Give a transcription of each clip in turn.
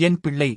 என் பிள்ளை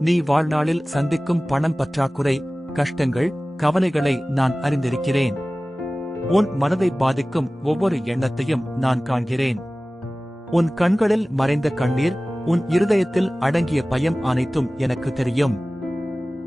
நீ வாழ்நாளில் சந்திக்கும் பணம் பற்றாக்குறை கஷ்டங்கள் கவலைகளை நான் அறிந்திருக்கிறேன். உன் மனதை பாதிக்கும் ஒவ்வொரு எண்ணத்தையும் நான் காண்கிறேன். உன் கண்களில் மறைந்த கண்ணீர் உன் இருதயத்தில் அடங்கிய பயம் அனைத்தும் எனக்கு தெரியும்.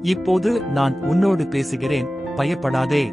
இப்போது நான் உன்னோடு பேசுகிறேன் பயப்படாதே.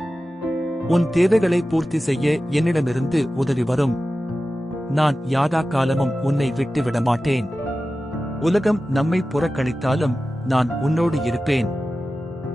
உன் தேவைகளை பூர்த்தி செய்ய என்னிடமிருந்து உதவி வரும். நான் யாதா காலமும் உன்னை விட்டு விட மாட்டேன். உலகம் நம்மை புறக்கணித்தாலும் நான் உன்னோடு இருப்பேன்.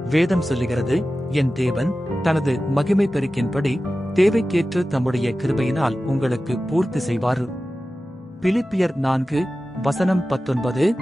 வேதம் சொல்லுகிறது என் தேவன் தனது மகிமை பெருக்கின்படி தேவைக்கேற்று தம்முடைய கிருபையினால் உங்களுக்கு பூர்த்தி செய்வார். பிலிப்பியர் நான்கு வசனம் பத்தொன்பது.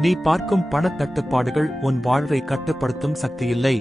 நீ பார்க்கும் பணத்தட்டுப்பாடுகள் உன் வாழ்வை கட்டுப்படுத்தும் சக்தியில்லை.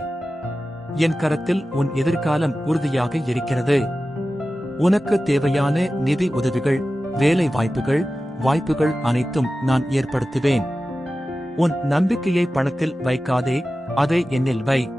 என் கரத்தில் உன் எதிர்காலம் உறுதியாக இருக்கிறது. உனக்கு தேவையான நிதி உதவிகள் வேலை வாய்ப்புகள் வாய்ப்புகள் அனைத்தும் நான் ஏற்படுத்துவேன். உன் நம்பிக்கையை பணத்தில் வைக்காதே அதை என்னில் வை.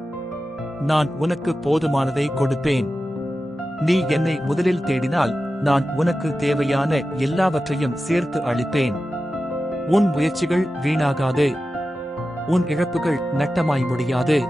நான் உனக்கு போதுமானதை கொடுப்பேன். நீ என்னை முதலில் தேடினால் நான் உனக்கு தேவையான எல்லாவற்றையும் சேர்த்து அளிப்பேன். உன் முயற்சிகள் வீணாகாது. உன் இழப்புகள் நட்டமாய் முடியாது.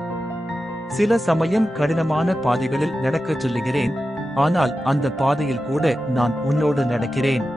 சில சமயம் கடினமான பாதைகளில் நடக்கச் சொல்லுகிறேன். ஆனால் அந்த பாதையில் கூட நான் உன்னோடு நடக்கிறேன்.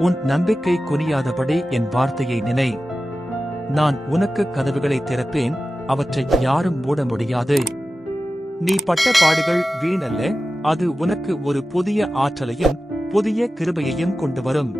உன் நம்பிக்கை குறியாதபடி என் வார்த்தையை நினை. நான் உனக்கு கதவுகளை திறப்பேன் அவற்றை யாரும் மூட முடியாது. நீ பட்ட பாடுகள் வீணல்ல அது உனக்கு ஒரு புதிய ஆற்றலையும் புதிய கிருபையையும் கொண்டு வரும்.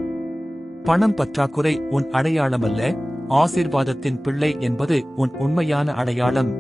பணம் பற்றாக்குறை உன் அடையாளமல்ல ஆசீர்வாதத்தின் பிள்ளை என்பது உன் உண்மையான அடையாளம்.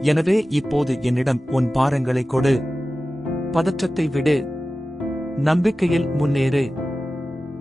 எனவே இப்போது என்னிடம் உன் பாரங்களை கொடு. பதற்றத்தை விடு. நம்பிக்கையில் முன்னேறு.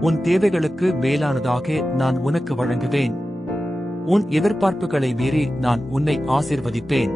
உன் தேவைகளுக்கு மேலானதாக நான் உனக்கு வழங்குவேன். உன் எதிர்பார்ப்புகளை மீறி நான் உன்னை ஆசிர்வதிப்பேன்.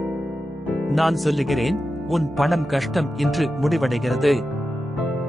நான் சொல்லுகிறேன் உன் பணம் கஷ்டம் இன்று முடிவடைகிறது.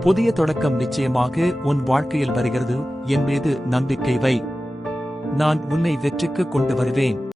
புதிய தொடக்கம் நிச்சயமாக உன் வாழ்க்கையில் வருகிறது என் மீது நம்பிக்கை வை. நான் உன்னை வெற்றிக்கு கொண்டு வருவேன்.